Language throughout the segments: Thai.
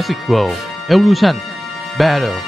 Jurassic World Evolution Battle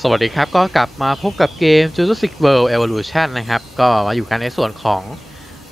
สวัสดีครับ ก็กลับมาพบกับเกม Jurassic World Evolution นะครับ ก็มาอยู่กันในส่วนของ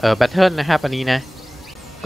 เอ่อ Battle นะครับ อันนี้นะ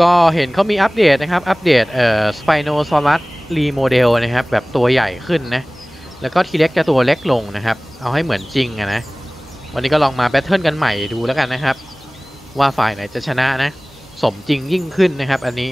ก็เห็นเขามีอัปเดตนะครับ อัปเดตเอ่อ Spinosaurus Remodel นะครับ แบบตัวใหญ่ขึ้นนะ แล้วก็ทีเล็กจะตัวเล็กลงนะครับ เอาให้เหมือนจริงอะนะ วันนี้ก็ลองมาแบทเทิลกันใหม่ดูแล้วกันนะครับ ว่าฝ่ายไหนจะชนะนะ สมจริงยิ่งขึ้นนะครับ อันนี้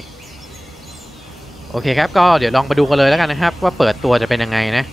โอเคครับก็เดี๋ยวลองไปดูกันเลยแล้วกันนะครับ ว่าเปิดตัวจะเป็นยังไงนะ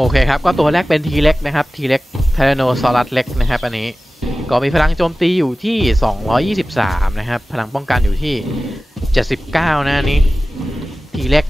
โอเคครับ ก็ตัวแรกเป็น T-Rex นะครับ T-Rex Tyrannosaurus Rex นะครับ อันนี้ ก็มีพลังโจมตีอยู่ที่ 223 นะครับ พลังป้องกันอยู่ที่ 79 นะอันนี้ T-Rex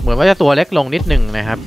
เหมือนว่าจะตัวเล็กลงนิดหนึ่งนะครับ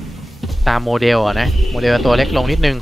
ตามโมเดลอะนะ โมเดลตัวเล็กลงนิดนึง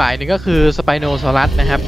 ฝ่ายหนึ่งก็คือสไปโนซอรัสนะครับ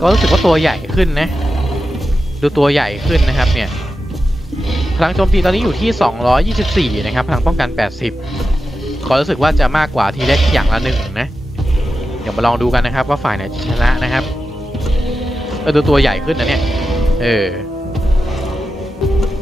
ก็รู้สึกว่าตัวใหญ่ขึ้นนะ ดูตัวใหญ่ขึ้นนะครับเนี่ย พลังโจมตีตอนนี้อยู่ที่ 224 นะครับ พลังป้องกัน 80 ก็รู้สึกว่าจะมากกว่าทีเล็กอย่างละหนึ่งนะ เดี๋ยวมาลองดูกันนะครับ ว่าฝ่ายไหนจะชนะนะครับเออดูตัวใหญ่ขึ้นนะเนี่ย เออ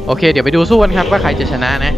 โอเค เดี๋ยวไปดูสู้กันครับว่าใครจะชนะนะ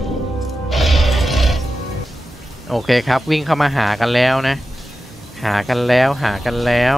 โอเคครับวิ่งเข้ามาหากันแล้วนะ หากันแล้วหากันแล้ว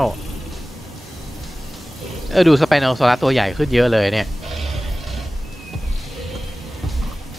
เออ ดูสไปนซอรัสตัวใหญ่ขึ้นเยอะเลยเนี่ย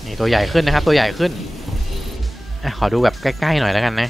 นี่ตัวใหญ่ขึ้นนะครับ ตัวใหญ่ขึ้นอขอดูแบบใกล้ๆหน่อยแล้วกันนะ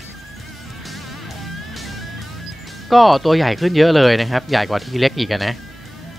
ก็ตัวใหญ่ขึ้นเยอะเลยนะครับ ใหญ่กว่าทีเล็กอีกอะนะ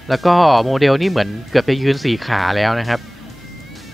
แล้วก็โมเดลนี่เหมือนเกือบจะยืนสี่ขาแล้วนะครับ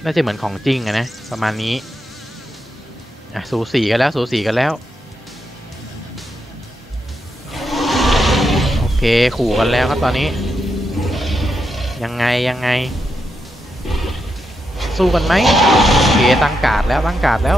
น่าจะเหมือนของจริงอะนะ ประมาณนี้ อะ สูสีกันแล้ว สูสีกันแล้ว เคขู่กันแล้วครับตอนนี้ ยังไงยังไง สู้กันไหมโอเคตั้งการ์ดแล้วตั้งการ์ดแล้ว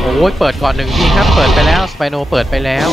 โอ้ยเปิดก่อนหนึ่งทีครับ เปิดไปแล้วสไปโนเปิดไปแล้ว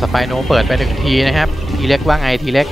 สไปโนเปิดไปหนึ่งทีนะครับ ทีเล็กว่าไงทีเล็ก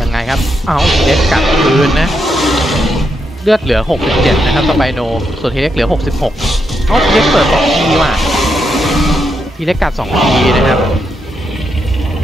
ยังไงครับ เอาทีเล็กกัดคืนนะเลือดเหลือ 67 นะครับสไปโน ส่วนทีเล็กเหลือ 66 เอาทีเล็กเปิด2ทีว่ะ ทีเล็กกัด2ทีนะครับ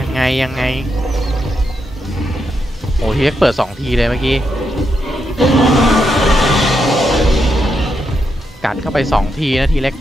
ยังไงยังไง โอ้ทีเล็กเปิด2ทีเลยเมื่อกี้ กัดเข้าไป2ทีนะทีเล็ก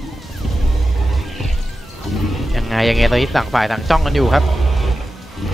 ยังไงยังไงตอนนี้ต่างฝ่ายต่างจ้องกันอยู่ครับ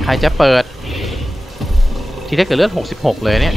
ใครจะเปิด ทีเล็กเกิดเลือด66เลยเนี่ย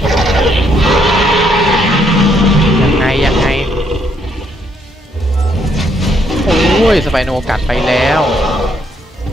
ยสไปโนกัดไปแล้ว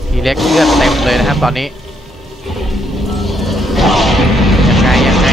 ทีเล็กเลือดเต็มเลยนะครับตอนนี้ยังไงยังไง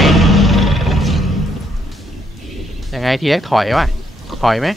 ยังไงทีเล็กถอยวะถอยไหม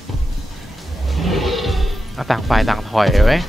เอาต่างฝ่ายต่างถอยไว้ย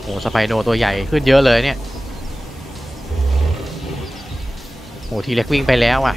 โอ้สไปโนตัวใหญ่ขึ้นเยอะเลยเนี่ยโอ้ทีเล็กวิ่งไปแล้วอะ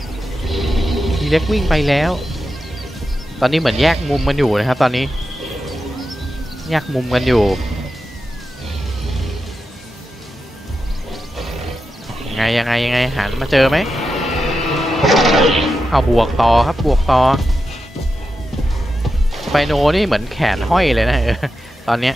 ทีเล็กวิ่งไปแล้ว ตอนนี้เหมือนแยกมุมกันอยู่นะครับ ตอนนี้ แยกมุมกันอยู่ยังไงยังไงยังไงหันมาเจอไหมเอาบวกต่อครับบวกต่อสไปโนนี่เหมือนแขนห้อยเลยนะเออตอนเนี้ย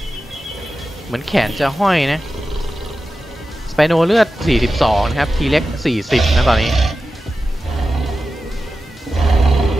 เหมือนแขนจะห้อยนะสไปโนเลือด 42 นะครับ ทีเล็ก 40 นะตอนนี้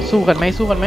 สู้กันไหมสู้กันไหม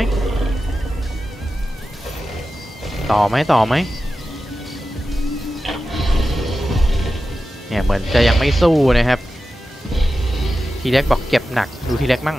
ต่อไหมต่อไหมเนี่ยเหมือนจะยังไม่สู้นะครับ ทีเล็กบอกเจ็บหนักดูทีเล็กมั่ง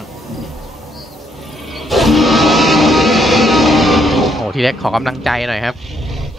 โอ้ทีเล็กขอกำลังใจหน่อยครับ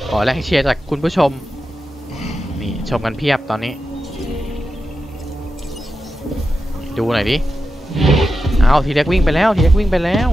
ขอแรงเชียร์จากคุณผู้ชม นี่ชมกันเพียบตอนนี้ ดูหน่อยดิเอาทีเล็กวิ่งไปแล้วทีเล็กวิ่งไปแล้ว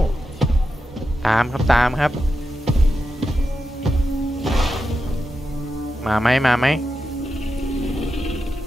ตามครับตามครับ มาไหมมาไหม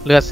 เลือด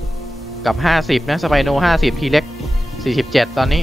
46 กับ 50 นะ สไปโน 50 ทีเล็ก 47 ตอนนี้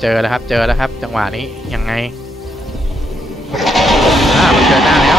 เจอแล้วครับ เจอแล้วครับ จังหวะนี้ ยังไงอ่ามันเจอหน้าแล้ว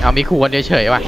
เอามีขู่กันเฉยๆว่ะ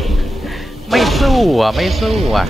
ไม่สู้อะ ไม่สู้อะ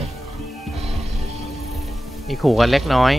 มีขู่กันเล็กน้อย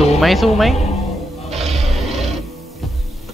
สู้ไหมสู้ไหม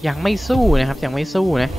ยังไม่สู้นะครับยังไม่สู้นะ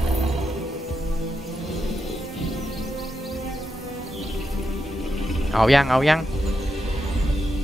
เอายังเอายัง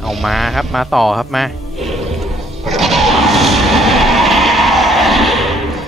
เอามาครับมาต่อครับมา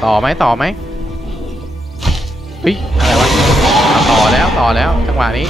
ต่อไหมต่อไหมเฮ้ยอะไรวะเอาต่อแล้วต่อแล้วจังหวะนี้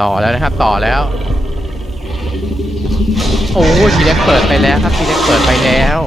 ต่อแล้วนะครับต่อแล้ว โอ้ทีเล็กเปิดไปแล้วครับทีเล็กเปิดไปแล้ว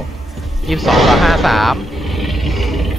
22ต่อ53สาม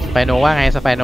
สไปโนว่าไงสไปโน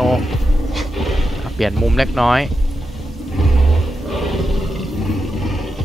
เปลี่ยนมุมเล็กน้อย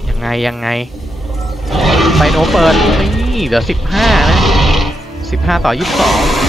ยังไงยังไงสไปโนเปิดนี่เหลือ15นะ15ต่อ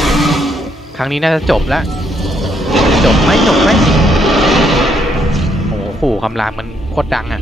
22ครั้งนี้น่าจะจบแล้วจบไหมจบไหมโอ้โหคำรามมันโคตรดังอะ่ะ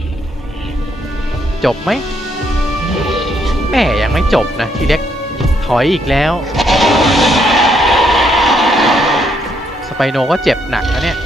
จบไหม แม่ยังไม่จบนะทีเล็กถอยอีกแล้ว สไปโนก็เจ็บหนักนะเนี่ย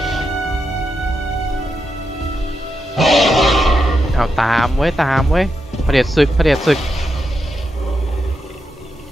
เอาตามไว้ย ตามไว้ยเผด็จศึกเผด็จศึก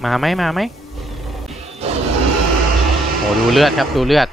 มาไหมมาไหมโอ้ดูเลือดครับดูเลือด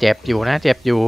เจ็บอยู่นะเจ็บอยู่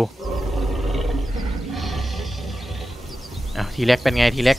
อ้าวทีเล็กเป็นไงทีเล็ก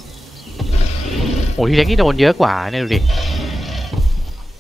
โอ้ทีเล็กนี่โดนเยอะกว่าเนี่ยดูดิ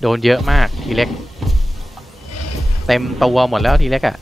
โดนเยอะมากทีเล็ก เต็มตัวหมดแล้วทีเล็กอะ่ะ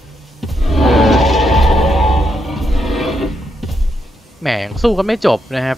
แหมสู้กันไม่จบนะครับ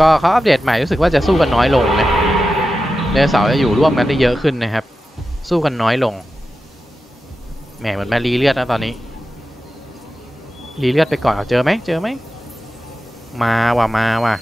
ก็เขาอัปเดตใหม่รู้สึกว่าจะสู้กันน้อยลงนะเดนเสาร์จะอยู่ร่วมกันได้เยอะขึ้นนะครับ สู้กันน้อยลงแหมเหมือนมารีเลือดนะตอนนี้รีเลือดไปก่อนเอาเจอไหมเจอไหมมาว่ะมาว่ะ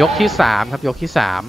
ยกที่สามครับ ยกที่สาม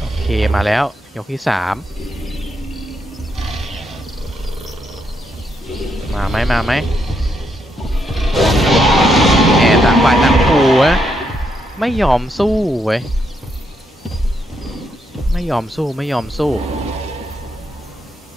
โอเคมาแล้ว ยกที่สามมาไหมมาไหมแหมต่างฝ่ายต่างขู่นะไม่ยอมสู้เว้ยไม่ยอมสู้ไม่ยอมสู้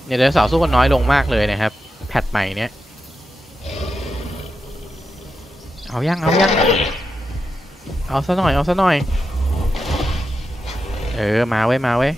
เนี่ยเดนเสาร์สู้กันน้อยลงมากเลยนะครับ แพทใหม่เนี้ยเอายังเอายัง เอาซะหน่อย เอาซะหน่อย เออ มาไว้ยมาไว้ย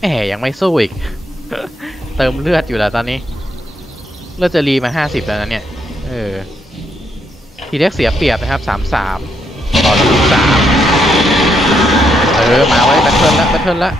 แหมยังไม่สู้อีก เติมเลือดอยู่แล้วตอนนี้ เลือดจะรีมาห้าสิบแล้วนะเนี่ย เออ T-Rex เสียเปรียบนะครับสามสามต่อสี่สามเออ มาไว้ battle ละ battle ละ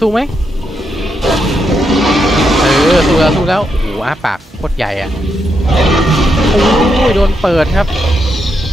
สู้ไหมเออสู้แล้วสู้แล้วโอ้โหอ้าปากโคตรใหญ่อะ โอ้ยโดนเปิดครับ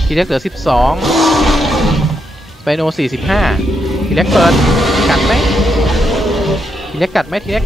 ทีเล็กเหลือ 12ไปโน 45 ทีเล็กเปิด กัดไหม ทีเล็กกัดไหมทีเล็ก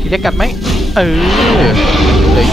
ทีเล็กกัดไหม เออ เหลือ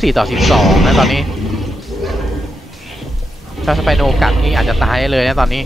24 24 ต่อ 12 นะตอนนี้ ถ้าสไปโนกัดนี่อาจจะตายได้เลยนะตอนนี้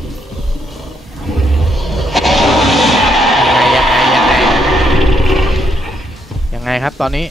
ครับตอนนี้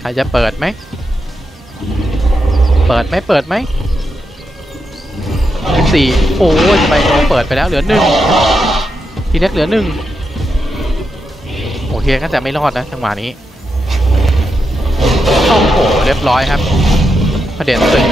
ใครจะเปิดไหม เปิดไหมเปิดไหมสี่โอ้ยไปโนเปิดไปแล้วเหลือหนึ่งทีเล็กเหลือหนึ่งโอเคก็จะไม่รอดนะจังหวะนี้โอ้โหเรียบร้อยครับประเด็นตึง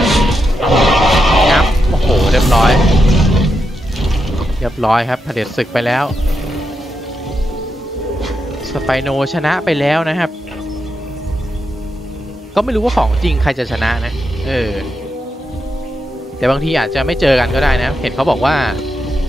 งับโอ้โหเรียบร้อย เรียบร้อยครับเด็จศึกไปแล้ว สไปโนชนะไปแล้วนะครับ ก็ไม่รู้ว่าของจริงใครจะชนะนะ เออ แต่บางทีอาจจะไม่เจอกันก็ได้นะ เห็นเขาบอกว่า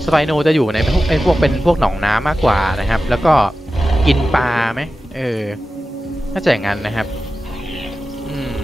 สไปโนจะอยู่ในพวกไอ้พวกเป็นพวกหนองน้ำมากกว่านะครับ แล้วก็กินปลาไหมเออน่าจะอย่างนั้นนะครับอืม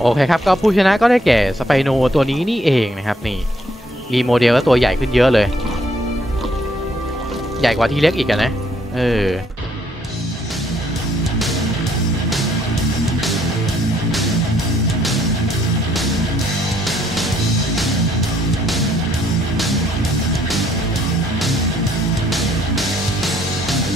โอเคครับ ก็ผู้ชนะก็ได้แก่สไปโนตัวนี้นี่เองนะครับ นี่ มีโมเดลก็ตัวใหญ่ขึ้นเยอะเลย ใหญ่กว่าทีเล็กอีกอะนะ เออ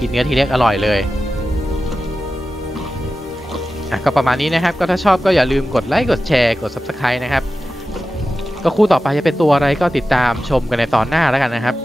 กินเนื้อทีเล็กอร่อยเลย ก็ประมาณนี้นะครับ ก็ถ้าชอบก็อย่าลืมกดไลค์กดแชร์กด Subscribe นะครับ ก็คู่ต่อไปจะเป็นตัวอะไรก็ติดตามชมกันในตอนหน้าแล้วกันนะครับ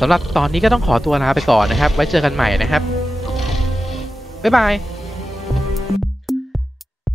สำหรับตอนนี้ก็ต้องขอตัวลาไปก่อนนะครับ ไว้เจอกันใหม่นะครับ บ๊ายบาย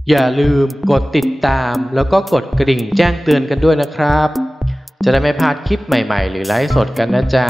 อย่าลืมกดติดตามแล้วก็กดกระดิ่งแจ้งเตือนกันด้วยนะครับ จะได้ไม่พลาดคลิปใหม่ๆ หรือไลฟ์สดกันนะจ๊ะ